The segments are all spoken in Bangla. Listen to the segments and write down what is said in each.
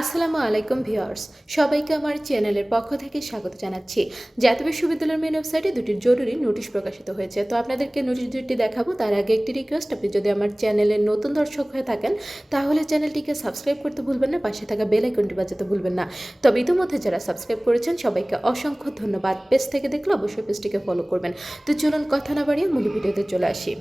আসসালামু আলাইকুম ভিউয়ার্স, সবাইকে আমার চ্যানেলের পক্ষ থেকে স্বাগত জানাচ্ছি। জাতীয় বিশ্ববিদ্যালয়ের মেন ওয়েবসাইটে দুটি জরুরি নোটিশ প্রকাশিত হয়েছে। তো আপনাদেরকে নোটিশ দুটি দেখাবো, তার আগে একটি রিকোয়েস্ট আপনি যদি আমার চ্যানেলের নতুন দর্শক হয়ে থাকেন, তাহলে চ্যানেলটিকে সাবস্ক্রাইব করতে ভুলবেন না, পাশে থাকা বেল আইকনটি বাজাতে ভুলবেন না। তবে ইতিমধ্যে যারা সাবস্ক্রাইব করেছেন, সবাইকে অসংখ্য ধন্যবাদ। পেজ থেকে দেখলে অবশ্যই পেজটিকে ফলো করবেন। তো চলুন কথা না বাড়িয়ে মূল ভিডিওতে চলে আসি।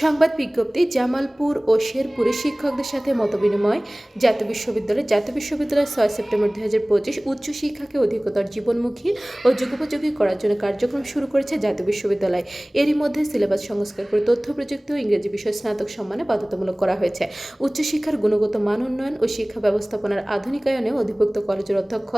সংবাদ বিজ্ঞপ্তি, জামালপুর ও শেরপুরে শিক্ষকদের সাথে মতবিনিময়। জাতীয় বিশ্ববিদ্যালয় জাতীয় বিশ্ববিদ্যালয় ছয় সেপ্টেম্বর দুই হাজার পঁচিশ উচ্চশিক্ষাকে অধিকতর জীবনমুখী ও যুগোপযোগী করার জন্য কার্যক্রম শুরু করেছে জাতীয় বিশ্ববিদ্যালয়। এরই মধ্যে সিলেবাস সংস্কার করে তথ্য প্রযুক্তি ও ইংরেজি বিষয় স্নাতক সম্মানে বাধ্যতামূলক করা হয়েছে। উচ্চশিক্ষার গুণগত মান উন্নয়ন ও শিক্ষা ব্যবস্থাপনার আধুনিকায়নে অধিভুক্ত কলেজের অধ্যক্ষ,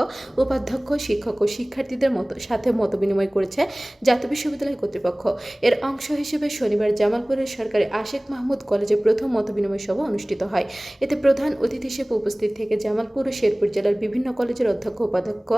উপাধ্যক্ষ, শিক্ষক ও শিক্ষার্থীদের মতো, সাথে মতবিনিময় করেছে জাতীয় বিশ্ববিদ্যালয় কর্তৃপক্ষ। এর অংশ হিসেবে শনিবার জামালপুরের সরকারি আশেক মাহমুদ কলেজে প্রথম মতবিনিময় সভা অনুষ্ঠিত হয়। এতে প্রধান অতিথি হিসেবে উপস্থিত থেকে জামালপুর ও শেরপুর জেলার বিভিন্ন কলেজের অধ্যক্ষ, উপাধ্যক্ষ,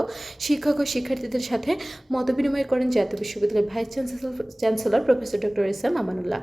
শিক্ষক ও শিক্ষার্থীদের সাথে মতবিনিময় করেন জাতীয় বিশ্ববিদ্যালয়ের vice chancellor chancellor professor doctor S M Amanullah.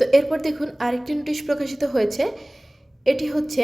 তো এরপর দেখুন আরেকটি নোটিশ প্রকাশিত হয়েছে। এটি হচ্ছে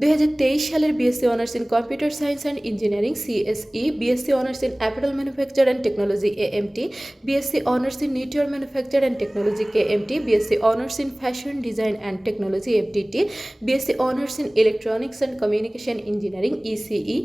দু হাজার তেইশ সালের BSc honours in computer science and engineering CSE BSc honours in apparel manufacture and technology AMT BSc honours in neutral manufacture and technology KMT BSc honours in fashion design and technology FDT BSc honours in electronics and communication engineering ECE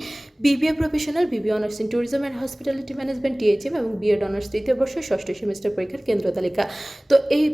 BBA professional BBA honours in tourism and hospitality management THM এবং বিএড অনার্স তৃতীয় বর্ষ ষষ্ঠ সেমিস্টার পরীক্ষার কেন্দ্র তালিকা। তো এই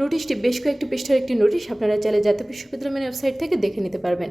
নোটিশটি বেশ কয়েকটি পৃষ্ঠার একটি নোটিশ, আপনারা চাইলে জাতীয় বিশ্ববিদ্যালয়ের ওয়েবসাইট থেকে দেখে নিতে পারবেন।